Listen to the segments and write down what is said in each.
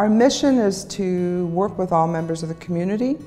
Our mission is to work with all members of the community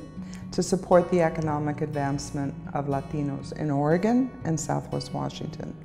to support the economic advancement of Latinos in Oregon and Southwest Washington.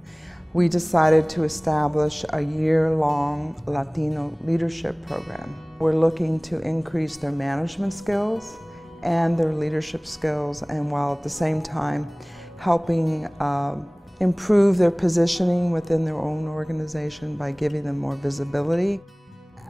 We decided to establish a year-long Latino leadership program. We're looking to increase their management skills and their leadership skills and while at the same time helping uh, improve their positioning within their own organization by giving them more visibility.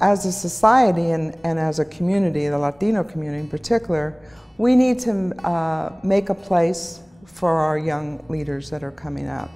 As a society and, and as a community, the Latino community in particular, we need to uh, make a place for our young leaders that are coming up.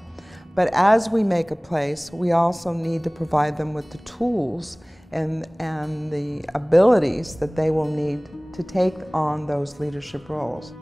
But as we make a place, we also need to provide them with the tools and, and the abilities that they will need to take on those leadership roles.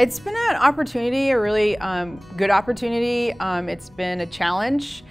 It's been an opportunity, a really um, good opportunity. Um, it's been a challenge.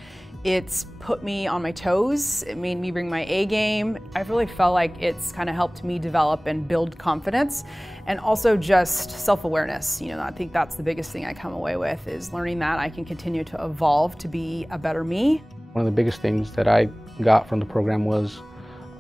It's put me on my toes. It made me bring my A game. I've really felt like it's kind of helped me develop and build confidence and also just self-awareness. You know, I think that's the biggest thing I come away with is learning that I can continue to evolve to be a better me. One of the biggest things that I got from the program was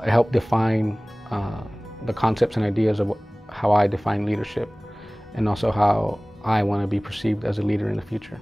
it helped define uh, the concepts and ideas of how I define leadership and also how I want to be perceived as a leader in the future.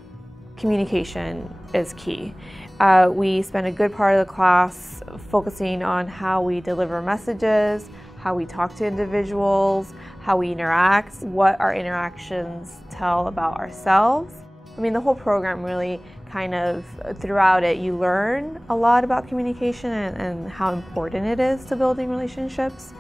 Communication is key. Uh, we spend a good part of the class focusing on how we deliver messages, how we talk to individuals, how we interact, what our interactions tell about ourselves. I mean, the whole program really kind of, throughout it, you learn a lot about communication and, and how important it is to building relationships.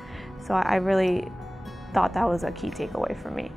So I really thought that was a key takeaway for me.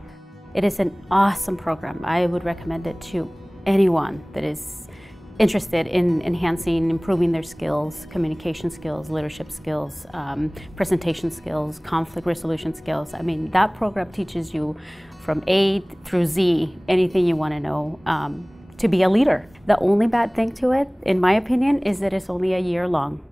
It is an awesome program. I would recommend it to anyone that is interested in enhancing, improving their skills, communication skills, leadership skills, um, presentation skills, conflict resolution skills. I mean, that program teaches you from A through Z, anything you want to know um, to be a leader. The only bad thing to it, in my opinion, is that it's only a year long.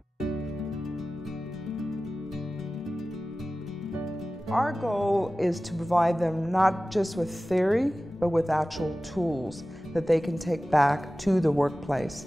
Our goal is to provide them not just with theory, but with actual tools that they can take back to the workplace.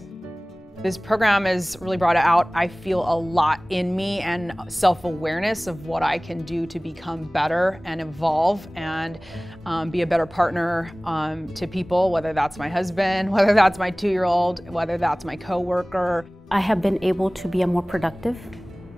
This program has really brought it out. I feel a lot in me and self-awareness of what I can do to become better and evolve and um, be a better partner um, to people, whether that's my husband, whether that's my two-year-old, whether that's my coworker. I have been able to be a more productive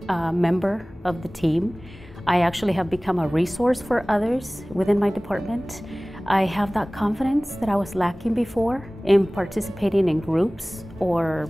uh, member of the team. I actually have become a resource for others within my department. I have that confidence that I was lacking before in participating in groups or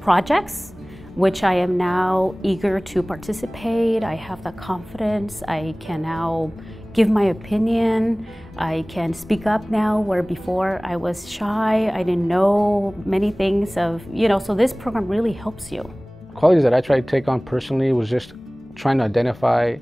projects, which I am now eager to participate. I have that confidence. I can now give my opinion. I can speak up now where before I was shy. I didn't know many things of, you know, so this program really helps you. Qualities that I try to take on personally was just trying to identify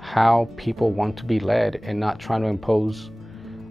how people want to be led and not trying to impose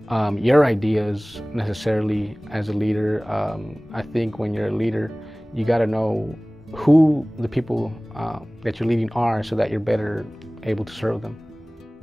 um, your ideas necessarily as a leader. Um, I think when you're a leader, you got to know who the people uh, that you're leading are so that you're better able to serve them.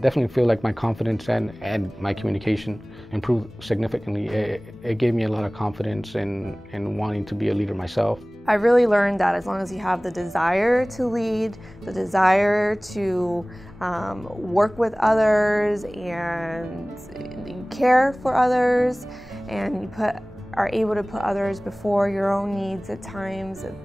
Definitely feel like my confidence and, and my communication improved significantly. It, it gave me a lot of confidence in, in wanting to be a leader myself. I really learned that as long as you have the desire to lead, the desire to um, work with others and care for others, and you put are able to put others before your own needs at times,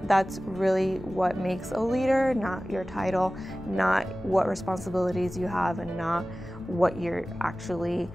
that's really what makes a leader, not your title, not what responsibilities you have, and not what you're actually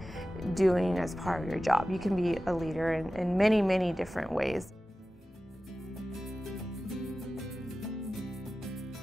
doing as part of your job. You can be a leader in, in many, many different ways.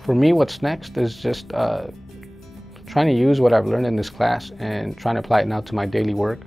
For me, what's next is just uh, trying to use what I've learned in this class and trying to apply it now to my daily work.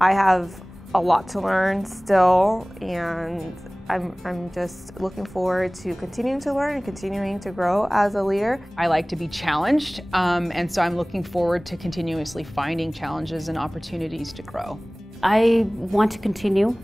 I have a lot to learn still and I'm, I'm just looking forward to continuing to learn and continuing to grow as a leader. I like to be challenged um, and so I'm looking forward to continuously finding challenges and opportunities to grow. I want to continue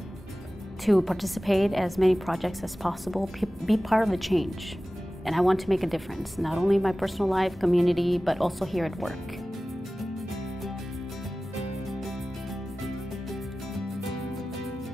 to participate as many projects as possible, be part of the change and I want to make a difference, not only in my personal life, community, but also here at work.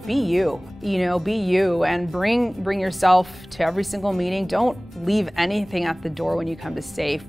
be you. You know, be you and bring bring yourself to every single meeting. Don't leave anything at the door when you come to SAIF.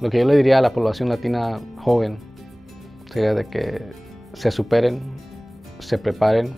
Lo que yo le diría a la población latina joven sería de que se superen, se preparen,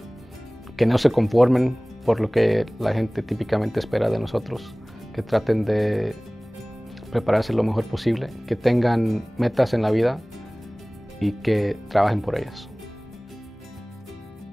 que no se conformen por lo que la gente típicamente espera de nosotros, que traten de prepararse lo mejor posible, que tengan metas en la vida y que trabajen por ellas.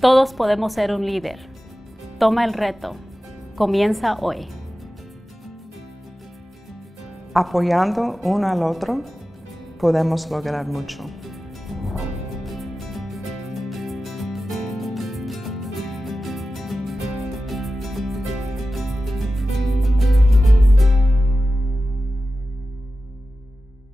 Todos podemos ser un líder. Toma el reto. Comienza hoy. Apoyando uno al otro, podemos lograr mucho.